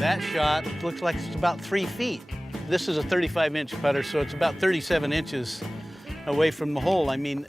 that shot looks like it's about three feet. This is a 35 inch putter, so it's about 37 inches away from the hole. I mean,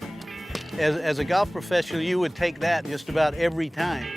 as, as a golf professional, you would take that just about every time.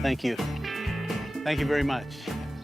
Thank you. Thank you very much.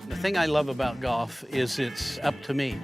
The thing I love about golf is it's up to me.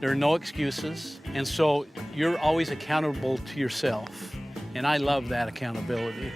There are no excuses, and so you're always accountable to yourself. And I love that accountability.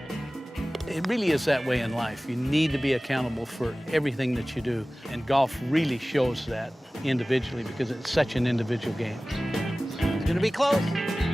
It really is that way in life. You need to be accountable for everything that you do. And golf really shows that individually because it's such an individual game. It's gonna be close.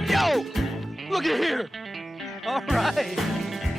Yo! Look at here! All right.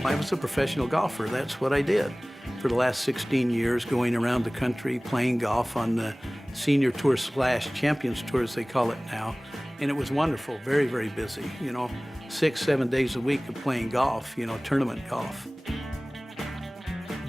I was a professional golfer. That's what I did for the last 16 years, going around the country playing golf on the senior tour slash champions tour, as they call it now. And it was wonderful, very, very busy, you know, six, seven days a week of playing golf, you know, tournament golf.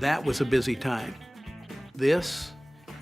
That was a busy time. This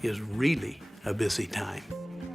is really a busy time.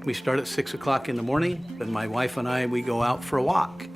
We start at six o'clock in the morning, and my wife and I, we go out for a walk.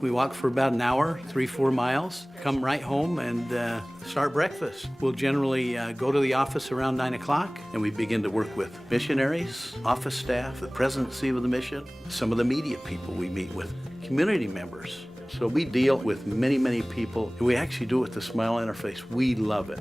We walk for about an hour, three, four miles, come right home and uh, start breakfast. We'll generally uh, go to the office around nine o'clock and we begin to work with missionaries, office staff, the presidency of the mission, some of the media people we meet with, community members. So we deal with many, many people. We actually do it with a smile on our face. We love it.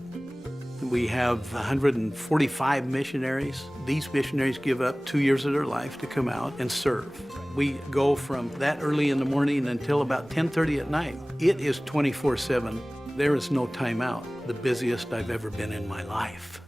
We have 145 missionaries. These missionaries give up two years of their life to come out and serve. We go from that early in the morning until about 10:30 at night. It is 24/7. There is no time out. The busiest I've ever been in my life.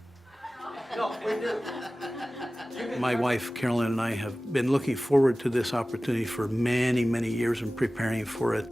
My wife Carolyn and I have been looking forward to this opportunity for many, many years and preparing for it.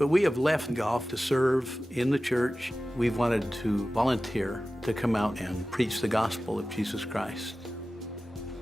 But we have left golf to serve in the church. We've wanted to volunteer to come out and preach the gospel of Jesus Christ.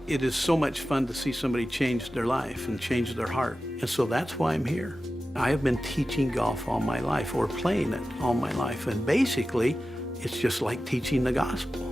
It is so much fun to see somebody change their life and change their heart. And so that's why I'm here. I have been teaching golf all my life or playing it all my life. And basically, it's just like teaching the gospel.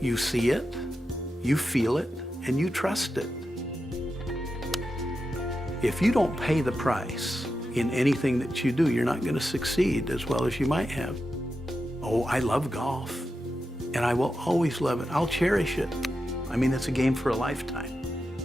You see it, you feel it, and you trust it. If you don't pay the price in anything that you do, you're not going to succeed as well as you might have. Oh, I love golf, and I will always love it. I'll cherish it. I mean, it's a game for a lifetime,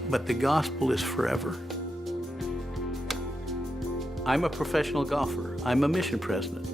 but the gospel is forever. I'm a professional golfer. I'm a mission president.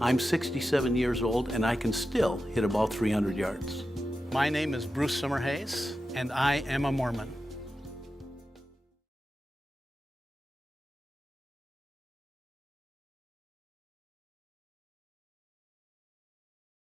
I'm 67 years old, and I can still hit a ball 300 yards. My name is Bruce Summerhays, and I am a Mormon.